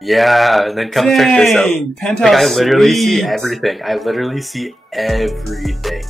Yeah, and then come check this out. Penthouse Like I literally see everything. I literally see everything.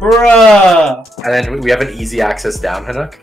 Bruh. And then we- have an easy access down Henok.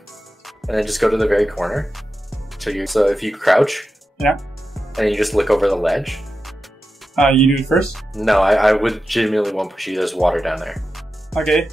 And then just go to the very corner. So you so if you crouch. Yeah. And you just look over the ledge. Uh, you do it first. No, I, I would genuinely won't push you. There's water down there. Okay.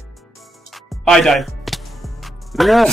I die. Yeah.